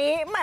นี้แหม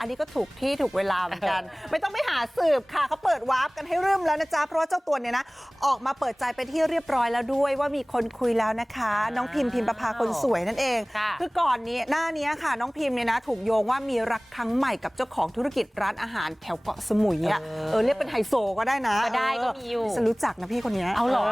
อันนี้ก็ถูกที่ถูกเวลาเหมือนกัน ไม่ต้องไปหาสืบค่ะเขาเปิดวาร์ปกันให้เริ่มแล้วนะจ๊ะเพราะว่าเจ้าตัวเนี่ยนะ ออกมาเปิดใจเป็นที่เรียบร้อยแล้วด้วยว่ามีคนคุยแล้วนะคะ น้องพิมพ์พิมประภาคนสวยนั่นเอง ค่ะ คือก่อนนี้หน้านี้ค่ะ น้องพิมพ์เนี่ยนะถูกโยงว่ามีรักครั้งใหม่กับเจ้าของธุรกิจร้านอาหารแถวเกาะสมุยอะเออเออเรียกเป็นไฮโซก็ได้นะก็ได้เก็มีอยู่ฉันรู้จักนะพี่คนนี้ยเอาเหรอ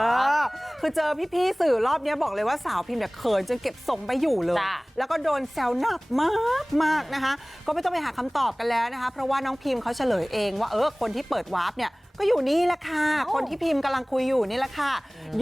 คือเจอพี่ๆสื่อรอบเนี้ยบอกเลยว่าสาวพิมพ์เนี่ยเขินจนเก็บทรงไปอยู่เลย จ้ะ แล้วก็โดนแซวหนักมากมากๆนะคะก็ไม่ต้องไปหาคำตอบกันแล้วนะคะเพราะว่าน้องพิมพ์เขาเฉลยเองว่าเออคนที่เปิดวาร์ปเนี่ย ก็อยู่นี่แหละค่ะคนที่พิมพ์กำลังคุยอยู่นี่แหละค่ะ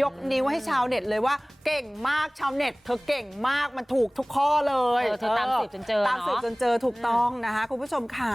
ยกนิ้วให้ชาวเน็ตเลยว่าเก่งมากชาวเน็ตเธอเก่งมากมันถูกทุกข้อเลยเออเธอตามสืบจนเจอตามสืบเนอะจนเจอถูกต้องนะคะคุณผู้ชมค่ะ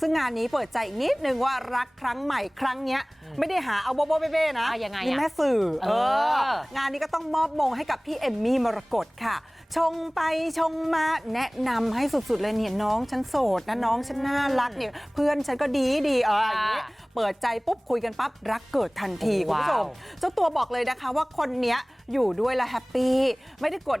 ซึ่งงานนี้เปิดใจอีกนิดนึงว่ารักครั้งใหม่ครั้งเนี้ยไม่ได้หาเอาโบโบเบ้ๆนะอะยังไงอะมีแม่สื่อเอเออองานนี้ก็ต้องมอบมงให้กับพี่เอมมี่มรกตค่ะ ชงไปชงมาแนะนำให้สุดๆเลยเนี่ยน้องฉันโสดนะน้องฉันน่ารักเนี่ยเพื่อนฉันก็ดีดีเอออย่างเงี้ยเปิดใจปุ๊บคุยกันปั๊บรักเกิดทันทีคุณผู้ชมว้าวเจ้าตัวบอกเลยนะคะว่าคนเนี้ยอยู่ด้วยแล้วแฮปปี้ไม่ได้กด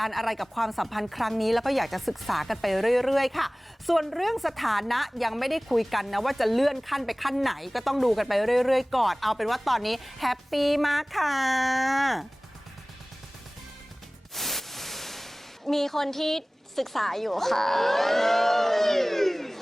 ดันอะไรกับความสัมพันธ์ครั้งนี้แล้วก็อยากจะศึกษากันไปเรื่อยๆค่ะ ส่วนเรื่องสถานะยังไม่ได้คุยกันนะว่าจะเลื่อนขั้นไปขั้นไหนก็ต้องดูกันไปเรื่อยๆก่อนเอาเป็นว่าตอนนี้แฮปปี้มากค่ะมีคนที่ศึกษาอยู่ค่ะ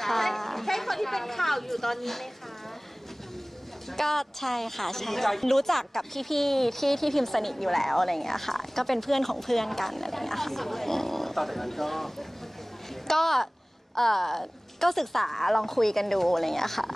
ค่ะใช่คนที่เป็นข่าวอยู่ตอนนี้ไหมคะ ก็ใช่ค่ะใช่รู้จักกับพี่ๆที่ที่พิมพ์สนิทอยู่แล้วอะไรเงี้ยค่ะ ก็เป็นเพื่อนของเพื่อนกันอะไรเงี้ยค่ะอืมต่อจากนั้นก็ก็เอ่อก็ศึกษาลองคุยกันดูอะไรเงี้ยค่ะ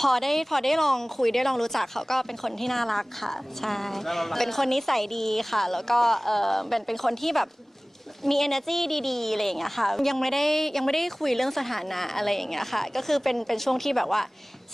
พอได้พอได้ลองคุยได้ลองรู้จักเขาก็เป็นคนที่น่ารักค่ะ ใช่ เป็นคนนิสัยดีค่ะ แล้วก็เออเป็นเป็นคนที่แบบ มี energy ดีๆอะไรอย่างเงี้ยค่ะ ยังไม่ได้ยังไม่ได้คุยเรื่องสถานะอะไรอย่างเงี้ยค่ะ ก็คือเป็นเป็นช่วงที่แบบว่า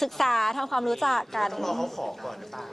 ศึกษาทำความรู้จักกันรอเขาขอก่อนหรือเปล่า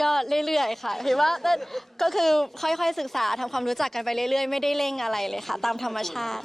ก็เรื่อยๆ ค่ะคิดว่าก็ก็คือค่อยๆศึกษาทำความรู้จักกันไปเรื่อยๆ ไม่ได้เร่งอะไรเลยค่ะ ตามธรรมชาติ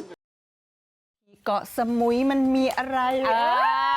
เกาะสมุยมันมีอะไรเออ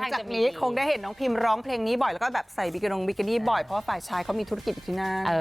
หลังท่ทจากจะมีนี้คงได้เห็นน้องพิมพ์ร้องเพลงนี้บ่อยแล้วก็แบบใส่บิกินงบิกินี่บ่อยเพราะว่าฝ่ายชายเขามีธุรกิจอยู่ที่นั่นเอ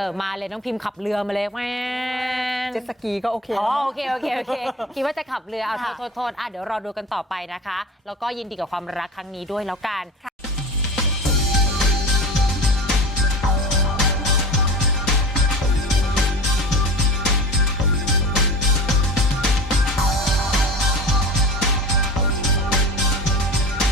อมาเลยน้องพิมพ์ขับเรือมาเลยแม่เจ็ตสกีก็โอเคอ๋อแล้วโอเคโอเคโอเคคิดว่าจะขับเรือเอาโทค่ะษโทษโทษอะเดี๋ยวรอดูกันต่อไปนะคะ แล้วก็ยินดีกับความรักครั้งนี้ด้วยแล้วกัน